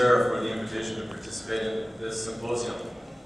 Sarah for the invitation to participate in this symposium.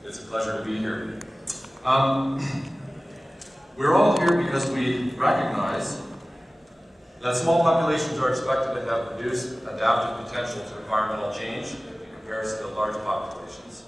It's a pleasure to be here. Um, we're all here because we recognize that small populations are expected to have reduced adaptive potential to environmental change in comparison to large populations.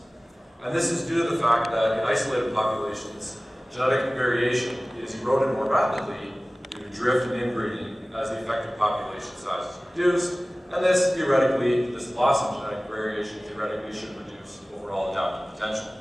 And this is due to the fact that in isolated populations, genetic variation is eroded more rapidly due to drift and inbreeding as the effective population size is reduced, and this theoretically, this loss of genetic variation theoretically should reduce overall adaptive potential.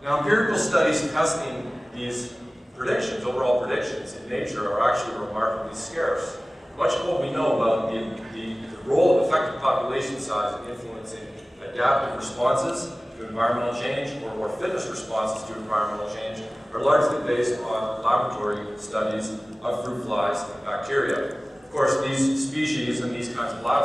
Now empirical studies testing these predictions, overall predictions in nature are actually remarkably scarce. Much of what we know about the, the, the role of effective population size in influencing adaptive responses to environmental change or, or fitness responses to environmental change are largely based on laboratory studies of fruit flies and bacteria. Of course, these species and these kinds of lab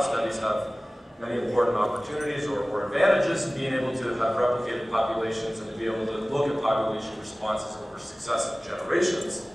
studies have many important opportunities or, or advantages in being able to have replicated populations and to be able to look at population responses over successive generations.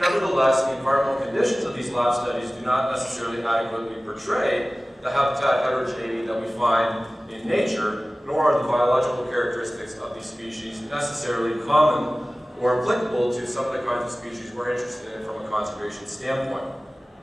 Nevertheless, the environmental conditions of these lab studies do not necessarily adequately portray the habitat heterogeneity that we find in nature, nor are the biological characteristics of these species necessarily common or applicable to some of the kinds of species we're interested in from a conservation standpoint.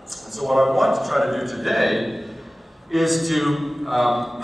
And so what I want to try to do today is to um,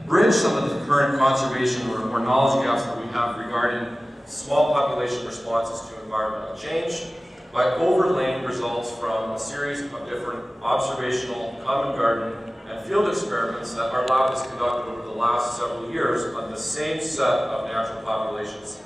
bridge some of the current conservation or, or knowledge gaps that we have regarding small population responses to environmental change by overlaying results from a series of different observational, common garden, and field experiments that our lab has conducted over the last several years on the same set of natural populations.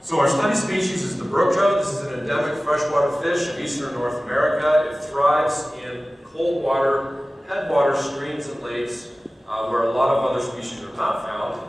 So our study species is the brook trout. This is an endemic freshwater fish of eastern North America. It thrives in cold water, headwater streams and lakes uh, where a lot of other species are not found.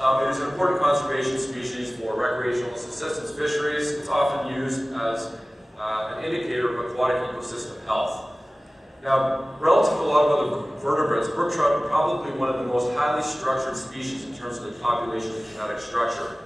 Um, it is an important conservation species for recreational subsistence fisheries. It's often used as uh, an indicator of aquatic ecosystem health. Now, relative to a lot of other vertebrates, brook trout are probably one of the most highly structured species in terms of the population and genetic structure.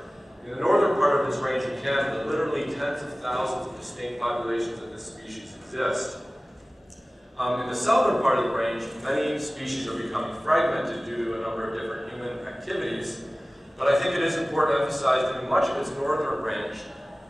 In the northern part of this range in Canada, literally tens of thousands of distinct populations of this species exist. Um, in the southern part of the range, many species are becoming fragmented due to a number of different human activities, but I think it is important to emphasize that in much of its northern range,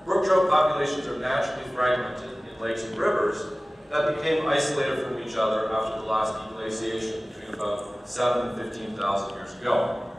brook trout populations are naturally fragmented in lakes and rivers that became isolated from each other after the last deglaciation between about 7 and 15,000 years ago.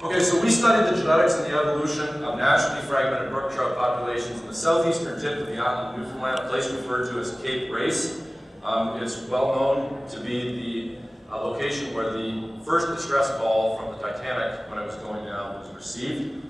Okay, so we studied the genetics and the evolution of naturally fragmented brook trout populations in the southeastern tip of the island of Newfoundland, a place referred to as Cape Race. Um, it's well known to be the uh, location where the first distress call from the Titanic when it was going down was received.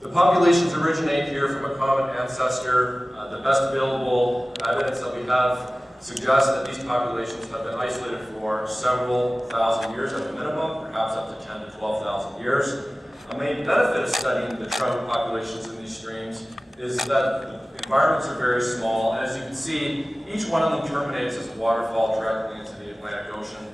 The populations originate here from a common ancestor. Uh, the best available evidence that we have suggests that these populations have been isolated for several thousand years at a minimum, perhaps up to 10 to 12,000 years. A main benefit of studying the trout populations in these streams is that the environments are very small, and as you can see, each one of them terminates as a waterfall directly into the Atlantic Ocean.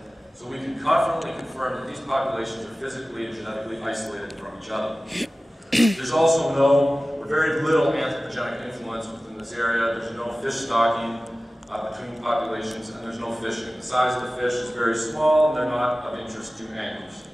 So we can confidently confirm that these populations are physically and genetically isolated from each other. There's also no, or very little anthropogenic influence within this area. There's no fish stocking, uh, between populations, and there's no fishing. The size of the fish is very small, and they're not of interest to anglers.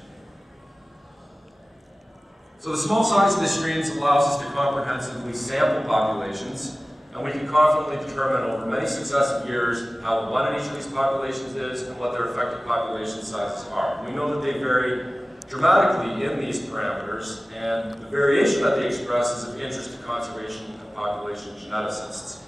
So the small size of the streams allows us to comprehensively sample populations, and we can confidently determine over many successive years how abundant each of these populations is and what their effective population sizes are. We know that they vary dramatically in these parameters, and the variation that they express is of interest to conservation and population geneticists.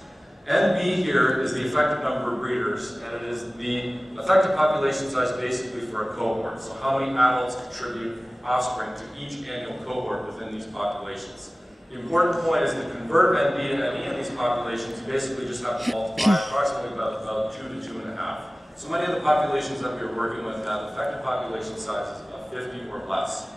NB here is the effective number of breeders, and it is the effective population size basically for a cohort. So how many adults contribute offspring to each annual cohort within these populations. The important point is to convert NB to NE in these populations, you basically just have to multiply approximately about, about two to two and a half. So many of the populations that we are working with have effective population sizes of 50 or less.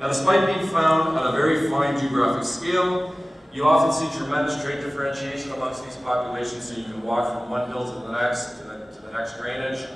Now, despite being found on a very fine geographic scale, you often see tremendous trait differentiation amongst these populations, so you can walk from one hill to the next, to the, to the next drainage,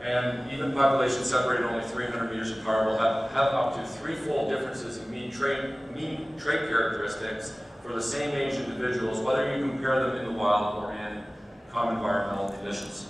and even populations separated only 300 meters apart will have, have up to threefold differences in mean trait, mean trait characteristics for the same age individuals, whether you compare them in the wild or in common environmental conditions.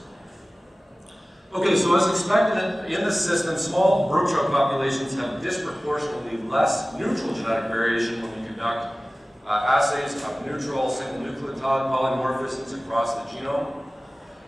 Okay, so as expected in this system, small brook trout populations have disproportionately less neutral genetic variation when we conduct uh, assays of neutral single nucleotide polymorphisms across the genome.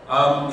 Um,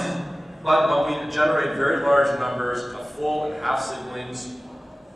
but when we generate very large numbers of full and half siblings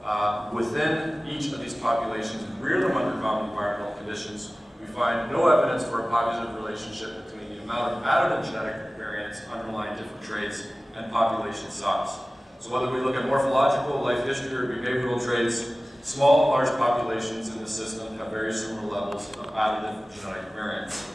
uh, within each of these populations, and rear them under common environmental conditions, we find no evidence for a positive relationship between the amount of additive genetic variance underlying different traits and population size. So whether we look at morphological, life history, or behavioral traits, small and large populations in the system have very similar levels of additive genetic variance.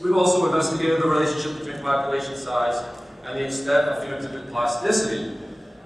We've also investigated the relationship between population size and the extent of phenotypic plasticity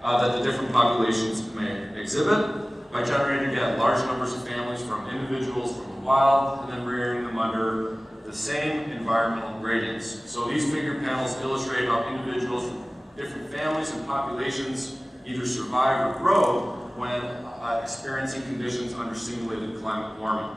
uh, that the different populations may exhibit by generating, again, large numbers of families from individuals from the wild and then rearing them under the same environmental gradients. So these figure panels illustrate how individuals from different families and populations either survive or grow when uh, experiencing conditions under simulated climate warming.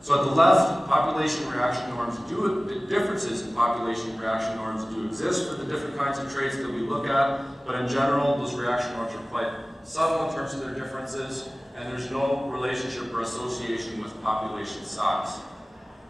So at the left, population reaction norms do, differences in population reaction norms do exist for the different kinds of traits that we look at, but in general, those reaction norms are quite subtle in terms of their differences, and there's no relationship or association with population size.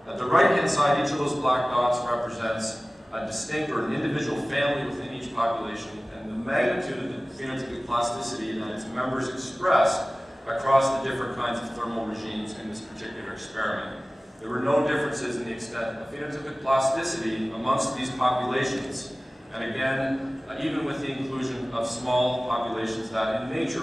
At the right-hand side, each of those black dots represents a distinct or an individual family within each population, and the magnitude of phenotypic plasticity that its members expressed across the different kinds of thermal regimes in this particular experiment. There were no differences in the extent of phenotypic plasticity amongst these populations. And again, uh, even with the inclusion of small populations that in nature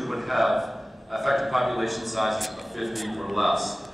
would have effective population sizes of 50 or less.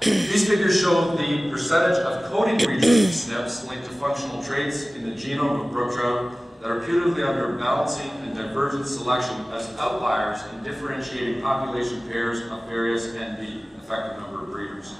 These figures show the percentage of coding regions SNPs linked to functional traits in the genome of brook trout that are putatively under balancing and divergent selection as outliers in differentiating population pairs of various and effective number of breeders.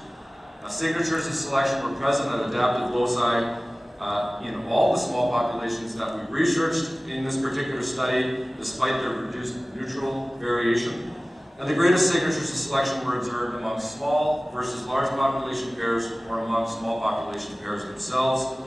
Now, signatures of selection were present at adaptive loci uh, in all the small populations that we researched in this particular study, despite their reduced neutral variation. And the greatest signatures of selection were observed among small versus large population pairs or among small population pairs themselves,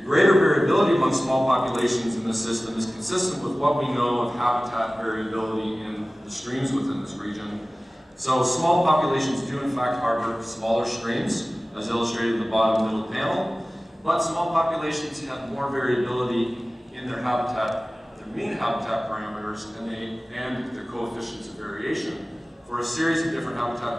the greater variability among small populations in this system is consistent with what we know of habitat variability in the streams within this region. So small populations do in fact harbor smaller streams, as illustrated in the bottom middle panel, but small populations have more variability in their habitat, their mean habitat parameters, and, they, and their coefficients of variation for a series of different habitat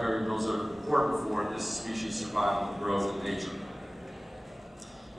variables that are important for this species survival and growth in nature.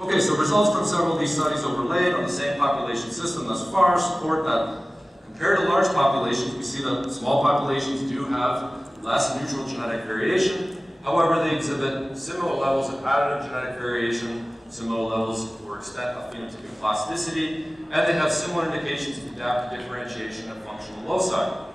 Okay, so results from several of these studies overlaid on the same population system thus far support that compared to large populations, we see that small populations do have less neutral genetic variation. However, they exhibit similar levels of additive genetic variation, similar levels or extent of phenotypic plasticity, and they have similar indications of adaptive differentiation of functional loci.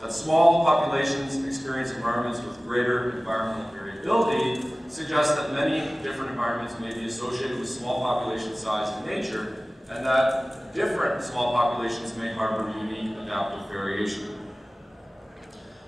That small populations experience environments with greater environmental variability suggests that many different environments may be associated with small population size in nature, and that different small populations may harbor unique adaptive variation.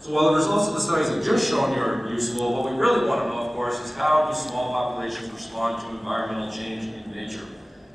So while the results of the studies I've just shown you are useful, what we really want to know, of course, is how do small populations respond to environmental change in nature.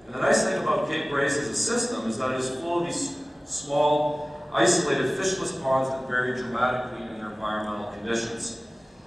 And the nice thing about Cape Race as a system is that it is full of these small, isolated fishless ponds that vary dramatically in their environmental conditions.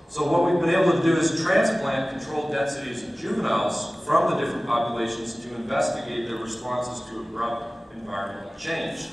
So what we've been able to do is transplant controlled densities of juveniles from the different populations to investigate their responses to abrupt environmental change.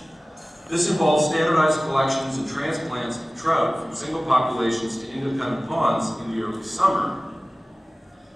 This involves standardized collections and transplants of trout from single populations to independent ponds in the early summer.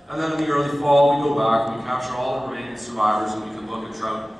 And then in the early fall, we go back and we capture all the remaining survivors and we can look at trout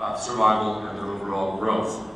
uh, survival and their overall growth.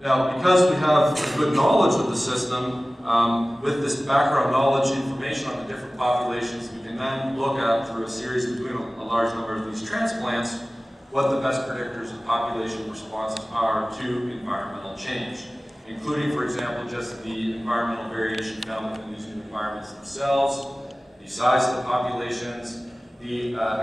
Now, because we have good knowledge of the system, um, with this background knowledge information on the different populations, we can then look at, through a series of doing a, a large number of these transplants, what the best predictors of population responses are to environmental change, including, for example, just the environmental variation found within these new environments themselves, the size of the populations, the uh,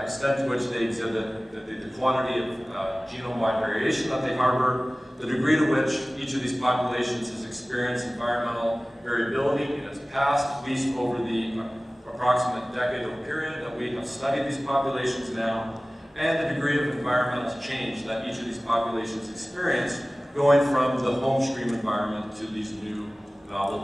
extent to which they exhibit the, the, the quantity of uh, genome-wide variation that they harbor, the degree to which each of these populations has experienced environmental variability in its past, at least over the approximate decadal period that we have studied these populations now, and the degree of environmental change that each of these populations experience going from the home stream environment to these new novel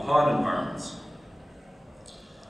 pond environments.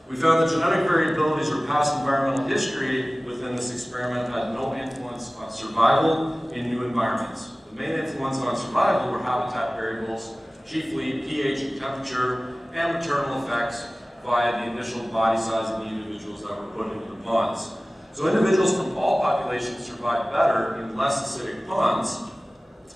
We found that genetic variabilities or past environmental history within this experiment had no influence on survival in new environments. The main influence on survival were habitat variables, chiefly pH and temperature, and maternal effects via the initial body size of the individuals that were put into the ponds. So individuals from all populations survived better in less acidic ponds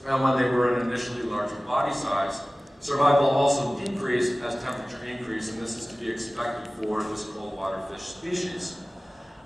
and when they were in initially larger body size. Survival also decreased as temperature increased, and this is to be expected for this cold water fish species.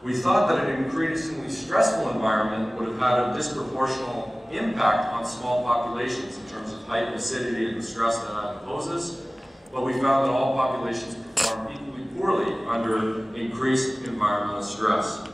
We thought that an increasingly stressful environment would have had a disproportional impact on small populations in terms of height, acidity, and the stress that that imposes, but we found that all populations performed equally poorly under increased environmental stress.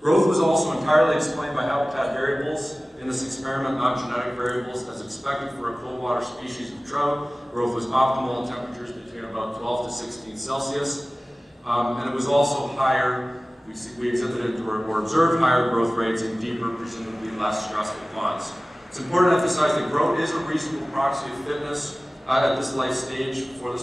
Growth was also entirely explained by habitat variables in this experiment, not genetic variables, as expected for a cold water species of trout. Growth was optimal at temperatures between about 12 to 16 Celsius, um, and it was also higher, we, we exhibited or, observed higher growth rates in deeper, presumably less stressful ponds. It's important to emphasize that growth is a reasonable proxy of fitness uh, at this life stage for this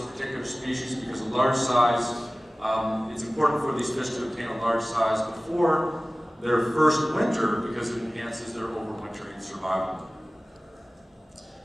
particular species because a large size, um, it's important for these fish to obtain a large size before their first winter because it enhances their overwintering survival.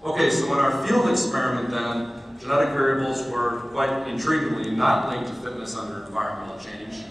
Okay, so in our field experiment then, genetic variables were quite intriguingly not linked to fitness under environmental change.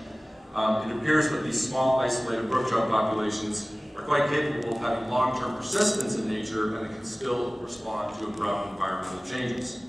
Um, it appears that these small isolated brook trout populations are quite capable of having long-term persistence in nature and they can still respond to abrupt environmental changes.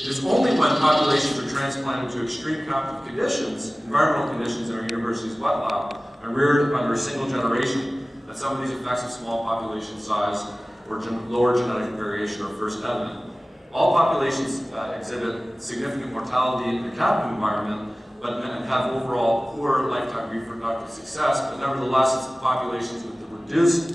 It is only when populations are transplanted to extreme conditions, environmental conditions in our university's wet lab, and reared under a single generation, that some of these effects of small population size or gen lower genetic variation are first evident. All populations uh, exhibit significant mortality in the captive environment, but have overall poor lifetime reproductive success, but nevertheless it's the populations with the reduced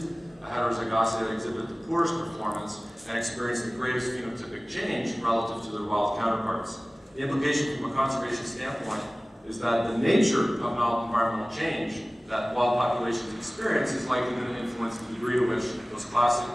heterozygosity that exhibit the poorest performance and experience the greatest phenotypic change relative to their wild counterparts. The implication from a conservation standpoint is that the nature of environmental change that wild populations experience is likely going to influence the degree to which those classic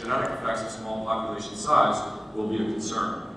genetic, effects of small population size will be a concern.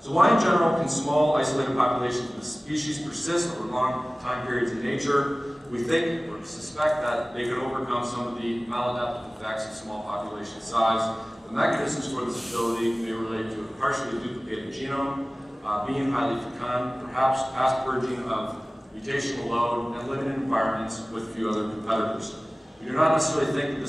So why in general can small isolated populations of species persist over long time periods in nature? We think or suspect that they could overcome some of the maladaptive effects of small population size. The mechanisms for this ability may relate to a partially duplicated genome, uh, being highly fecund, perhaps past purging of mutational load, and in environments with few other competitors. We do not necessarily think that the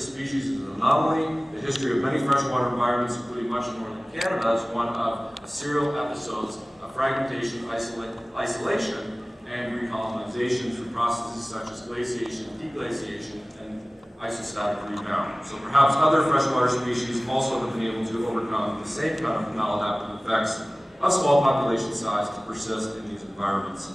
species is an anomaly. The history of many freshwater environments, including much of northern Canada, is one of serial episodes of fragmentation, isola isolation, and recolonization through processes such as glaciation, deglaciation, and isostatic rebound. So perhaps other freshwater species also have been able to overcome the same kind of maladaptive effects of small population size to persist in these environments.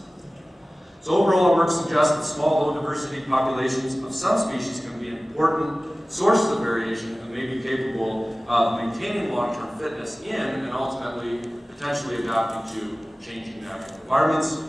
So overall, our work suggests that small, low-diversity populations of some species can be an important sources of variation and may be capable of maintaining long-term fitness in and ultimately potentially adapting to changing natural environments.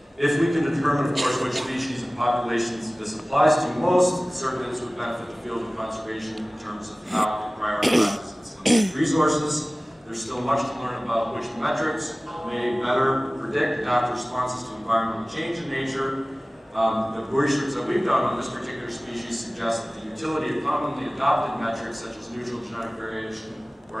If we can determine, of course, which species and populations this applies to most, certainly this would benefit the field of conservation in terms of how to prioritize its resources. There's still much to learn about which metrics may better predict adapt responses to environmental change in nature. Um, the research that we've done on this particular species suggests that the utility of commonly adopted metrics such as neutral genetic variation or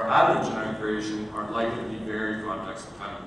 additive genetic variation are likely to be very context dependent.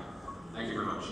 Thank you very much.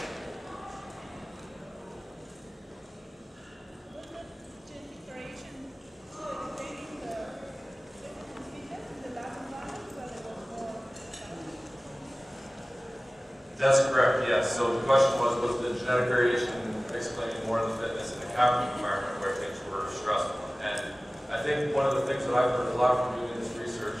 That's correct, yes. So the question was, was the genetic variation explaining more of the fitness in the captive environment where things were stressful? And I think one of the things that I've learned a lot from doing this research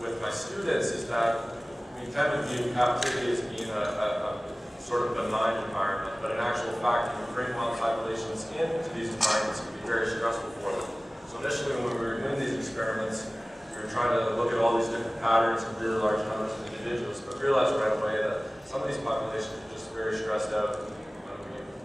with my students is that we tend to view captivity as being a, a, a sort of benign environment, but in actual fact, when you bring wild populations into these environments, it can be very stressful for them. So initially when we were doing these experiments, we you're trying to look at all these different patterns of really large numbers of individuals, but realized right away that some of these populations are just very stressed out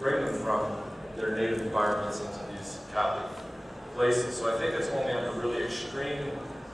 bring them from their native environments into these captive places. So I think it's only under really extreme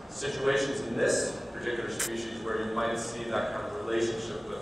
situations in this particular species where you might see that kind of relationship with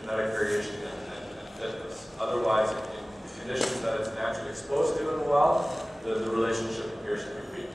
genetic variation and, and, and fitness. Otherwise, in conditions that it's naturally exposed to in the wild, the, the relationship appears to be weak.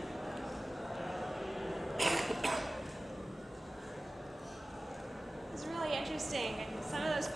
It's really interesting, and some of those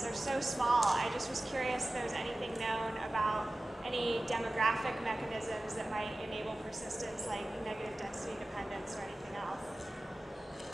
sizes are so small. I just was curious if there was anything known about any demographic mechanisms that might enable persistence, like negative density dependence or anything else.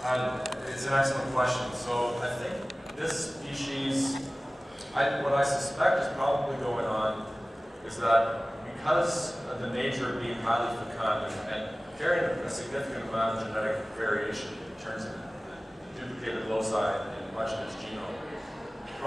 And it's an excellent question. So I think this species, I, what I suspect is probably going on is that because of the nature of being highly fecund and, and carrying a significant amount of genetic variation in terms of the duplicated loci in much of its genome,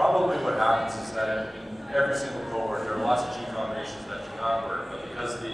probably what happens is that in, every single cohort there are lots of gene combinations that do not work, but because the,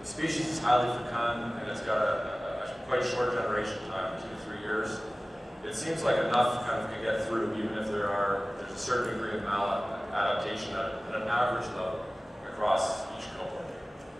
the species is highly fecund and it's got a, a, a quite short generation time, two to three years, it seems like enough kind of can get through even if there are there's a certain degree of maladaptation at, at an average level across each cohort.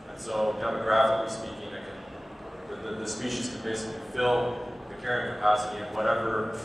And so demographically speaking, it can, the, the, the species can basically fill the carrying capacity in whatever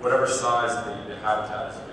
whatever size the, the habitat is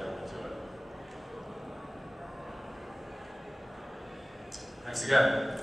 available to it. Thanks again.